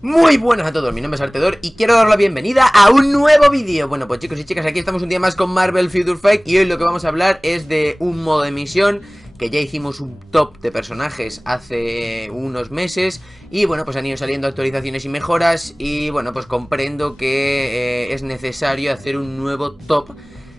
Muy buenas a todos, mi nombre es Artedor y quiero dar la bienvenida a un nuevo vídeo. Bueno, pues chicos y chicas, aquí estamos un día más con Marvel Future Fight Y hoy lo que vamos a hablar es de un modo de misión que ya hicimos un top de personajes hace unos meses y bueno, pues han ido saliendo actualizaciones y mejoras y bueno, pues comprendo que eh, es necesario hacer un nuevo top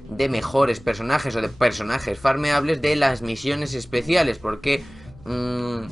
de mejores personajes o de personajes farmeables de las misiones especiales porque mmm,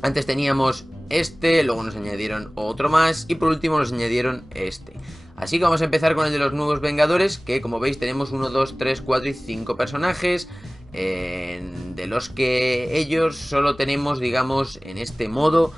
antes teníamos este, luego nos añadieron otro más y por último nos añadieron este. Así que vamos a empezar con el de los nuevos Vengadores, que como veis tenemos 1, 2, 3, 4 y 5 personajes, de los que ellos solo tenemos, digamos, en este modo,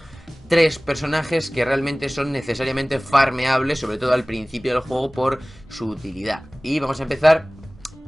tres personajes que realmente son necesariamente farmeables, sobre todo al principio del juego por su utilidad. Y vamos a empezar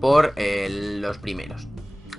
por eh, los primeros.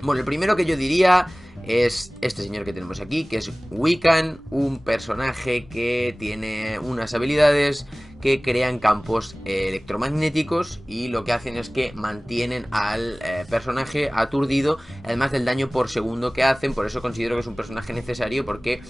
Bueno, el primero que yo diría es este señor que tenemos aquí, que es Wiccan, un personaje que tiene unas habilidades que crean campos electromagnéticos y lo que hacen es que mantienen al eh, personaje aturdido, además del daño por segundo que hacen, por eso considero que es un personaje necesario porque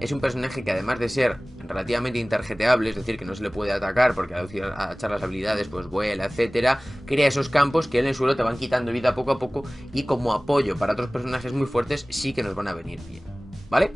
es un personaje que además de ser relativamente interjeteable, es decir, que no se le puede atacar porque al echar las habilidades pues vuela, etcétera, crea esos campos que en el suelo te van quitando vida poco a poco y como apoyo para otros personajes muy fuertes sí que nos van a venir bien, ¿vale?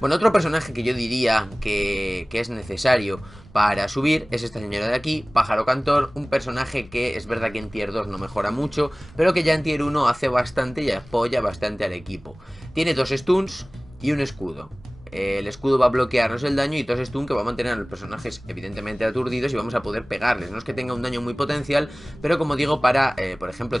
Bueno, otro personaje que yo diría que, que, es necesario para subir es esta señora de aquí, Pájaro Cantor, un personaje que es verdad que en tier 2 no mejora mucho, pero que ya en tier 1 hace bastante y apoya bastante al equipo. Tiene dos stuns y un escudo el escudo va a bloquearnos el daño y todo stun que va a mantener a los personajes evidentemente aturdidos y vamos a poder pegarles. No es que tenga un daño muy potencial, pero como digo, para, eh, por ejemplo,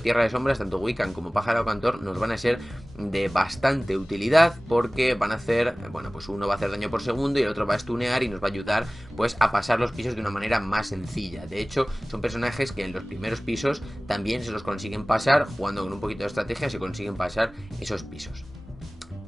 Tierra de Sombras, tanto Wiccan como Pájaro Cantor nos van a ser de bastante utilidad porque van a hacer, bueno, pues uno va a hacer daño por segundo y el otro va a stunear y nos va a ayudar pues a pasar los pisos de una manera más sencilla. De hecho, son personajes que en los primeros pisos también se los consiguen pasar, jugando con un poquito de estrategia se consiguen pasar esos pisos.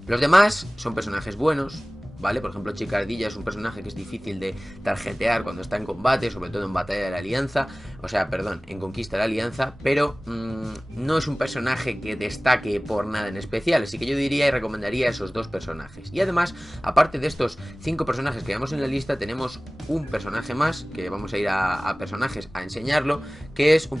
Los demás son personajes buenos, ¿vale? Por ejemplo, Chica Ardilla es un personaje que es difícil de tarjetear cuando está en combate, sobre todo en batalla de la alianza, o sea, perdón, en conquista de la alianza, pero mmm, no es un personaje que destaque por nada en especial, así que yo diría y recomendaría esos dos personajes. Y además, aparte de estos cinco personajes que vemos en la lista, tenemos un personaje más, que vamos a ir a, personajes a enseñarlo, que es un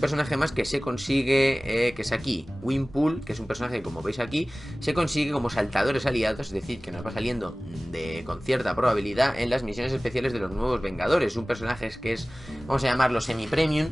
personaje más que se consigue, eh, que es aquí, Winpool, que es un personaje que como veis aquí, se consigue como saltadores aliados, es decir, que nos va saliendo de con cierta probabilidad en las misiones especiales de los nuevos Vengadores. Un personaje que es, vamos a llamarlo semi-premium.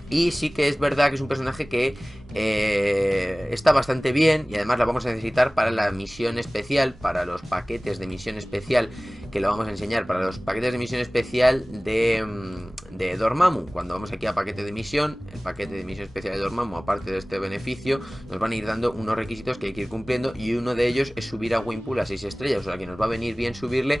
Y sí que es verdad que es un personaje que eh, está bastante bien y además la vamos a necesitar para la misión especial, para los paquetes de misión especial que lo vamos a enseñar, para los paquetes de misión especial de, mm, de Dormammu. Cuando vamos aquí a paquete de misión, el paquete de misión especial de Dormammu, aparte de este beneficio, nos van a ir dando unos requisitos que hay que ir cumpliendo y uno de ellos es subir a Winpool a 6 estrellas, o sea que nos va a venir bien subirle,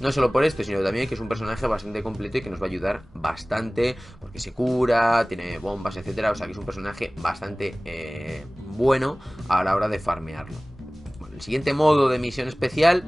no solo por esto, sino también que es un personaje bastante completo y que nos va a ayudar bastante, porque se cura, tiene bombas, etcétera, o sea que es un personaje bastante eh, bueno a la hora de farmearlo. El siguiente modo de misión especial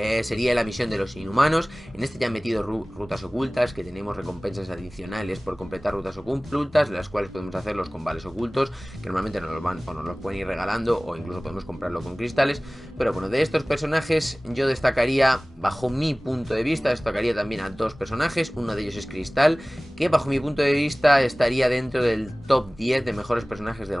eh, sería la misión de los inhumanos. En este ya han metido rutas ocultas, que tenemos recompensas adicionales por completar rutas ocultas, las cuales podemos hacerlos con vales ocultos, que normalmente nos los van o nos los pueden ir regalando, o incluso podemos comprarlo con cristales. Pero bueno, de estos personajes yo destacaría, bajo mi punto de vista, destacaría también a dos personajes. Uno de ellos es Cristal, que bajo mi punto de vista estaría dentro del top 10 de mejores personajes del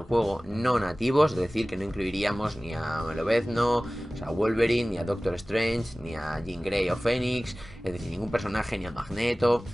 juego no nativos, es decir, que no incluiríamos ni a Melovezno, o sea, Wolverine, ni a Doctor Strange, ni a Jean Grey o Phoenix, es decir, ningún personaje, ni a Magneto.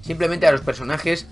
Simplemente a los personajes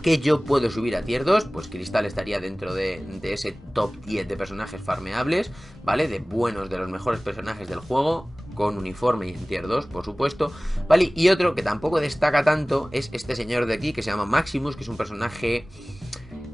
que yo puedo subir a tier 2, pues Cristal estaría dentro de, de, ese top 10 de personajes farmeables, ¿vale? De buenos, de los mejores personajes del juego, con uniforme y en tier 2, por supuesto, ¿vale? Y otro que tampoco destaca tanto es este señor de aquí, que se llama Maximus, que es un personaje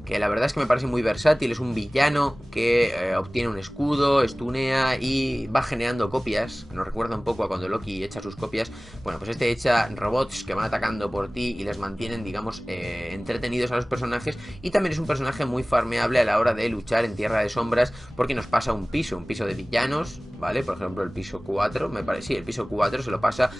que la verdad es que me parece muy versátil, es un villano que eh, obtiene un escudo, estunea y va generando copias, nos recuerda un poco a cuando Loki echa sus copias, bueno, pues este echa robots que van atacando por ti y les mantienen, digamos, eh, entretenidos a los personajes. Y también es un personaje muy farmeable a la hora de luchar en Tierra de Sombras porque nos pasa un piso, un piso de villanos, ¿vale? Por ejemplo, el piso 4, me parece, sí, el piso 4 se lo pasa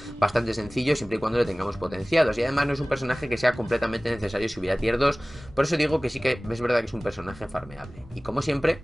bastante sencillo siempre y cuando le tengamos potenciados y además no es un personaje que sea completamente necesario subir a tier 2, por eso digo que sí que es verdad que es un personaje farmeable. Y como siempre,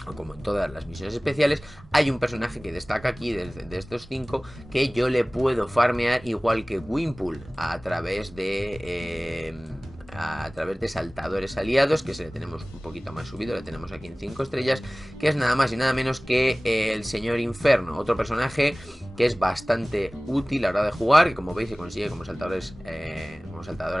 como en todas las misiones especiales, hay un personaje que destaca aquí de, estos cinco que yo le puedo farmear igual que Wimpool a través de... Eh, a través de saltadores aliados, que se le tenemos un poquito más subido, le tenemos aquí en 5 estrellas, que es nada más y nada menos que el señor Inferno, otro personaje que es bastante útil a la hora de jugar, que como veis se consigue como, saltadores, eh, como saltador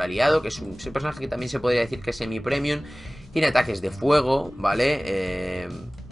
aliado, que es un, personaje que también se podría decir que es semi-premium, tiene ataques de fuego, ¿vale? Eh,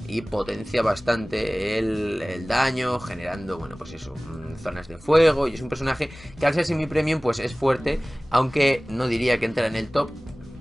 y potencia bastante el, daño, generando, bueno, pues eso, mm, zonas de fuego. Y es un personaje que al ser semi-premium, pues es fuerte, aunque no diría que entra en el top,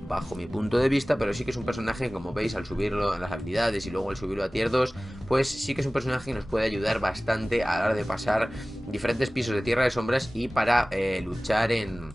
bajo mi punto de vista, pero sí que es un personaje, como veis, al subirlo en las habilidades y luego al subirlo a tier 2, pues sí que es un personaje que nos puede ayudar bastante a la hora de pasar diferentes pisos de tierra de sombras y para eh, luchar en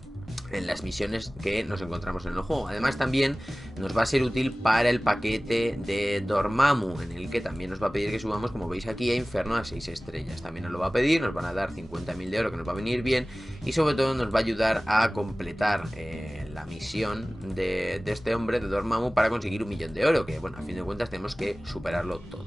en las misiones que nos encontramos en el juego. Además también nos va a ser útil para el paquete de Dormammu, en el que también nos va a pedir que subamos, como veis aquí, a Inferno a 6 estrellas. También nos lo va a pedir, nos van a dar 50.000 de oro que nos va a venir bien y sobre todo nos va a ayudar a completar eh, la misión de, este hombre, de Dormammu, para conseguir un millón de oro, que bueno, a fin de cuentas tenemos que superarlo todo.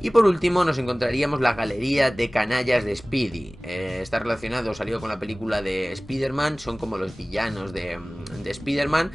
Y por último nos encontraríamos la galería de canallas de Speedy. Eh, está relacionado, salió con la película de Spider-Man, son como los villanos de, de Spider-Man.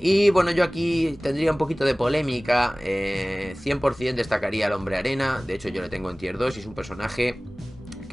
Y bueno, yo aquí tendría un poquito de polémica. 100% eh, destacaría al hombre arena. De hecho, yo le tengo en tier 2 y es un personaje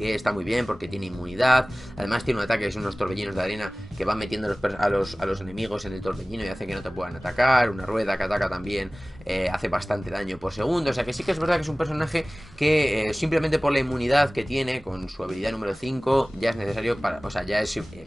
que está muy bien porque tiene inmunidad. Además tiene un ataque que son unos torbellinos de arena que van metiendo a los, a los, enemigos en el torbellino y hace que no te puedan atacar. Una rueda que ataca también eh, hace bastante daño por segundo. O sea que sí que es verdad que es un personaje que eh, simplemente por la inmunidad que tiene con su habilidad número 5 ya es necesario para... O sea, ya es... Eh,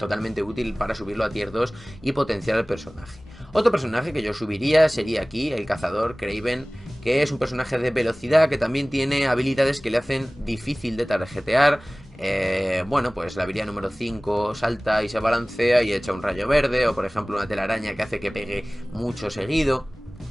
totalmente útil para subirlo a tier 2 y potenciar el personaje. Otro personaje que yo subiría sería aquí, el cazador Craven, que es un personaje de velocidad que también tiene habilidades que le hacen difícil de tarjetear. Eh, bueno, pues la habilidad número 5 salta y se balancea y echa un rayo verde, o por ejemplo una telaraña que hace que pegue mucho seguido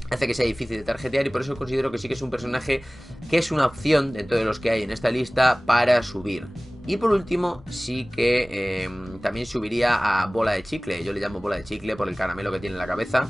hace que sea difícil de tarjetear y por eso considero que sí que es un personaje que es una opción dentro de los que hay en esta lista para subir. Y por último, sí que em, también subiría a Bola de Chicle. Yo le llamo Bola de Chicle por el caramelo que tiene en la cabeza.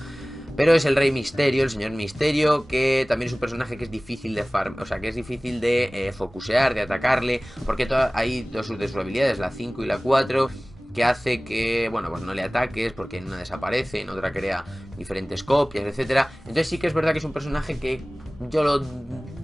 Pero es el Rey Misterio, el Señor Misterio, que también es un personaje que es difícil de farm, o sea, que es difícil de eh, focusear, de atacarle, porque hay dos de sus habilidades, la 5 y la 4, que hace que, bueno, pues no le ataques porque en una desaparece, en otra crea diferentes copias, etcétera. Entonces sí que es verdad que es un personaje que yo lo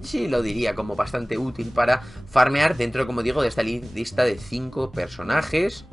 sí lo diría como bastante útil para farmear dentro, como digo, de esta lista de 5 personajes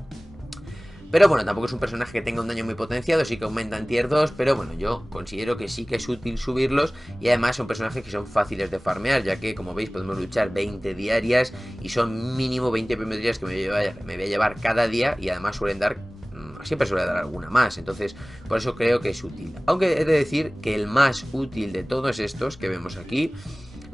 pero bueno, tampoco es un personaje que tenga un daño muy potenciado, sí que aumenta en tier 2, pero bueno, yo considero que sí que es útil subirlos y además son personajes que son fáciles de farmear, ya que como veis podemos luchar 20 diarias y son mínimo 20 primeros que me voy, a, me voy a llevar cada día y además suelen dar mm, siempre suele dar alguna más, entonces por eso creo que es útil. Aunque he de decir que el más útil de todos estos que vemos aquí,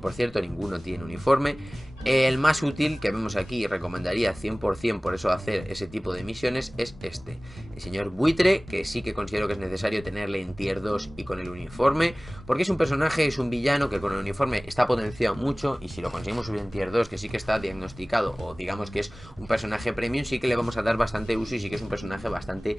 por cierto ninguno tiene uniforme, el más útil que vemos aquí y recomendaría 100% por eso hacer ese tipo de misiones es este. El señor buitre, que sí que considero que es necesario tenerle en tier 2 y con el uniforme, porque es un personaje, es un villano que con el uniforme está potenciado mucho y si lo conseguimos subir en tier 2, que sí que está diagnosticado o digamos que es un personaje premium, sí que le vamos a dar bastante uso y sí que es un personaje bastante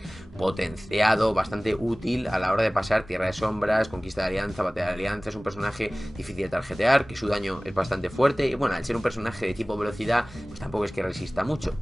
potenciado, bastante útil a la hora de pasar Tierra de Sombras, Conquista de Alianza, Batalla de Alianza, es un personaje difícil de tarjetear, que su daño es bastante fuerte y bueno, al ser un personaje de tipo velocidad, pues tampoco es que resista mucho.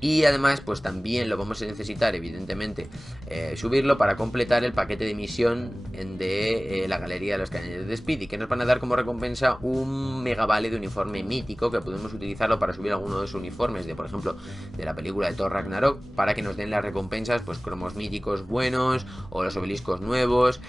Y además, pues también lo vamos a necesitar, evidentemente, eh, subirlo para completar el paquete de misión de eh, la galería de los cañones de Speed. Y que nos van a dar como recompensa un megavale de uniforme mítico que podemos utilizarlo para subir alguno de los uniformes de, por ejemplo, de la película de Thor Ragnarok. Para que nos den las recompensas, pues cromos míticos buenos o los obeliscos nuevos.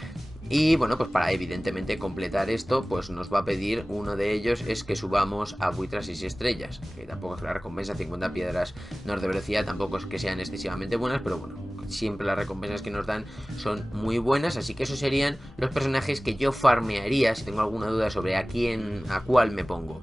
Y bueno, pues para evidentemente completar esto, pues nos va a pedir uno de ellos es que subamos a buitras 6 estrellas, que tampoco es la recompensa, 50 piedras no de velocidad, tampoco es que sean excesivamente buenas, pero bueno, siempre las recompensas que nos dan son muy buenas, así que esos serían los personajes que yo farmearía, si tengo alguna duda sobre a quién, a cuál me pongo.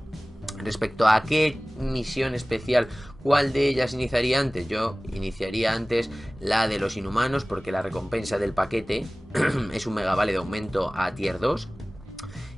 Respecto a qué misión especial, cuál de ellas iniciaría antes, yo iniciaría antes la de los inhumanos porque la recompensa del paquete es un megavale de aumento a tier 2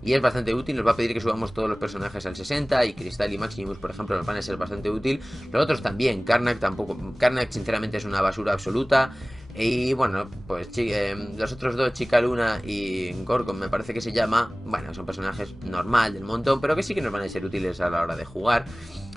y es bastante útil, nos va a pedir que subamos todos los personajes al 60 y Crystal y Maximus, por ejemplo, nos van a ser bastante útil. Los otros también, Karnak tampoco, Karnak sinceramente es una basura absoluta. Y bueno, pues eh, los otros dos, Chica Luna y Gorgon, me parece que se llama. Bueno, son personajes normal del montón, pero que sí que nos van a ser útiles a la hora de jugar.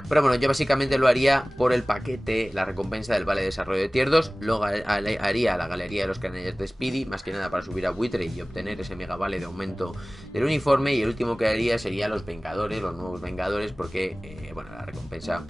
Pero bueno, yo básicamente lo haría por el paquete, la recompensa del Vale de Desarrollo de Tier 2. Luego haría la galería de los canales de Speedy, más que nada para subir a Buitre y obtener ese mega vale de aumento del uniforme. Y el último que haría sería los Vengadores, los nuevos Vengadores, porque, eh, bueno, la recompensa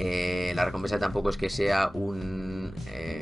eh, la recompensa tampoco es que sea un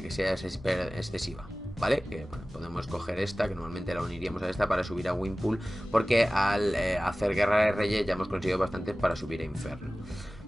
que sea excesiva. ¿Vale? Que bueno, podemos coger esta, que normalmente la uniríamos a esta para subir a Winpool, porque al eh, hacer Guerra de Reyes ya hemos conseguido bastantes para subir a Inferno.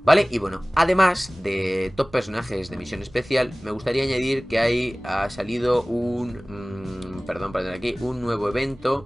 ¿Vale? Y bueno, además de top personajes de misión especial, me gustaría añadir que ahí ha salido un... Mmm, perdón, perdón, aquí, un nuevo evento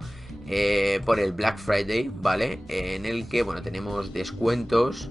por el Black Friday, ¿vale? en el que, bueno, tenemos descuentos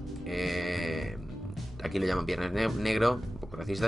aquí lo llaman Viernes Negro,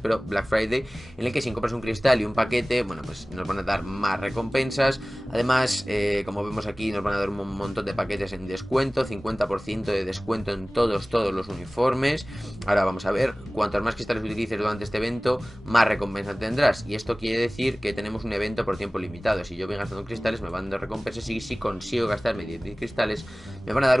pero Black Friday, en el que si compras un cristal y un paquete, bueno, pues nos van a dar más recompensas. Además, eh, como vemos aquí, nos van a dar un montón de paquetes en descuento, 50% de descuento en todos, todos los uniformes. Ahora vamos a ver, cuantos más cristales utilices durante este evento, más recompensas tendrás. Y esto quiere decir que tenemos un evento por tiempo limitado. Si yo voy gastando cristales, me van a dar recompensas y si consigo gastarme 10 cristales, me van a dar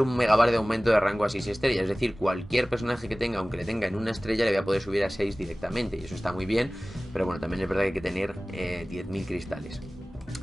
un megabar de aumento de rango a 6 estrellas. Es decir, cualquier personaje que tenga, aunque le tenga en una estrella, le voy a poder subir a 6 directamente y eso está muy bien, pero bueno, también es verdad que hay que tener 10.000 eh, cristales.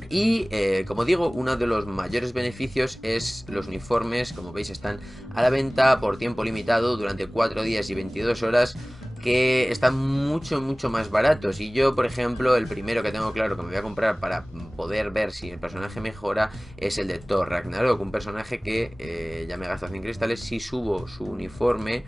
Y eh, como digo, uno de los mayores beneficios es los uniformes, como veis están a la venta por tiempo limitado durante 4 días y 22 horas que están mucho mucho más baratos y yo por ejemplo el primero que tengo claro que me voy a comprar para poder ver si el personaje mejora es el de Thor Ragnarok, un personaje que eh, ya me gasta 100 cristales si subo su uniforme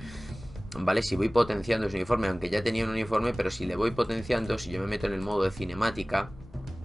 ¿vale? Si voy potenciando su uniforme, aunque ya tenía un uniforme, pero si le voy potenciando, si yo me meto en el modo de cinemática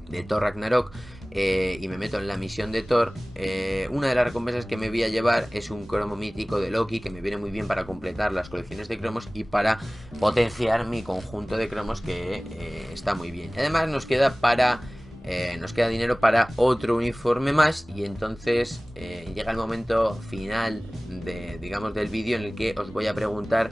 de Thor Ragnarok eh, y me meto en la misión de Thor, eh, una de las recompensas que me voy a llevar es un cromo mítico de Loki que me viene muy bien para completar las colecciones de cromos y para potenciar mi conjunto de cromos que eh, está muy bien. Además nos queda para eh, nos queda dinero para otro uniforme más y entonces eh, llega el momento final de, digamos, del vídeo en el que os voy a preguntar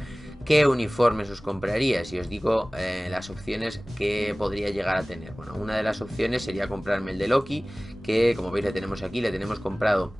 qué uniformes os compraría si os digo eh, las opciones que podría llegar a tener. Bueno, una de las opciones sería comprarme el de Loki, que como veis le tenemos aquí, le tenemos comprado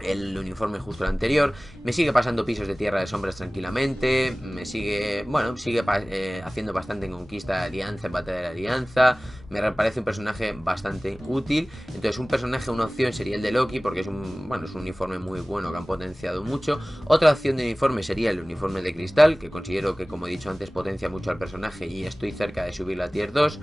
el uniforme justo el anterior. Me sigue pasando pisos de tierra de sombras tranquilamente. Me sigue, bueno, sigue eh, haciendo bastante en conquista de alianza, en batalla de la alianza. Me parece un personaje bastante útil. Entonces, un personaje, una opción sería el de Loki, porque es un, bueno, es un uniforme muy bueno que han potenciado mucho. Otra opción de uniforme sería el uniforme de cristal, que considero que, como he dicho antes, potencia mucho al personaje y estoy cerca de subir la tier 2.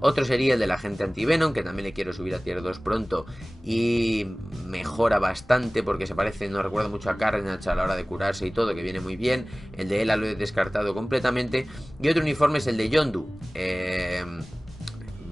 Otro sería el de la gente anti-Venom, que también le quiero subir a tier 2 pronto y mejora bastante porque se parece, no recuerdo mucho a Carnage a la hora de curarse y todo, que viene muy bien. El de Ela lo he descartado completamente. Y otro uniforme es el de Yondu. Eh,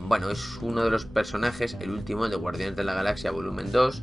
bueno, es uno de los personajes, el último de Guardianes de la Galaxia Volumen 2.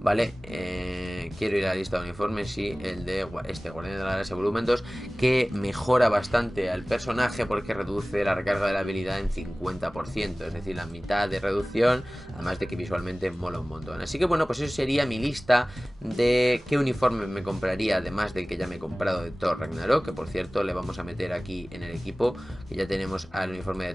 ¿Vale? Eh, quiero ir a la lista de uniformes, sí, el de este Guardián de la Galaxia Volumen 2, que mejora bastante al personaje porque reduce la recarga de la habilidad en 50%, es decir, la mitad de reducción, además de que visualmente mola un montón. Así que bueno, pues eso sería mi lista de qué uniforme me compraría, además del que ya me he comprado de Thor Ragnarok, que por cierto le vamos a meter aquí en el equipo, que ya tenemos al uniforme de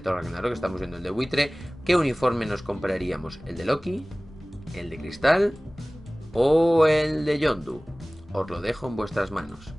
Thor Ragnarok, que estamos viendo el de buitre. ¿Qué uniforme nos compraríamos? ¿El de Loki? ¿El de Cristal? O el de Yondu. Os lo dejo en vuestras manos.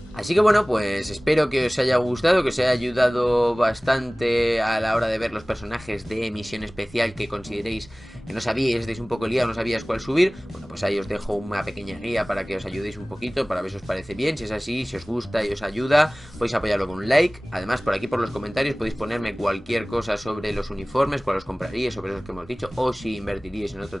Así que bueno, pues espero que os haya gustado, que os haya ayudado bastante a la hora de ver los personajes de emisión especial que consideréis que no sabíais, estáis un poco liados, no sabíais cuál subir. Bueno, pues ahí os dejo una pequeña guía para que os ayudéis un poquito, para ver si os parece bien. Si es así, si os gusta y os ayuda, podéis apoyarlo con un like. Además, por aquí por los comentarios podéis ponerme cualquier cosa sobre los uniformes, cuál os compraríais, sobre esos que hemos dicho, o si invertiríais en otro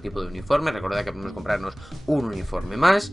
tipo de uniforme. Recordad que podemos comprarnos un uniforme más.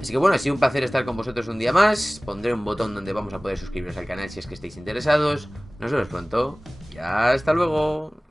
Así que bueno, ha sido un placer estar con vosotros un día más. Pondré un botón donde vamos a poder suscribiros al canal si es que estéis interesados. Nos vemos pronto y hasta luego.